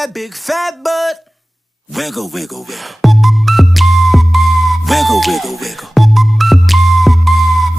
that big fat butt. Wiggle, wiggle, wiggle. Wiggle, wiggle, wiggle.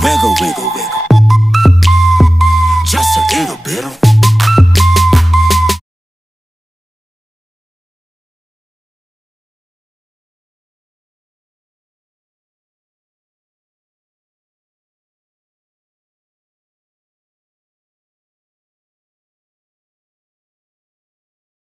Wiggle, wiggle, wiggle. Just a little bit of.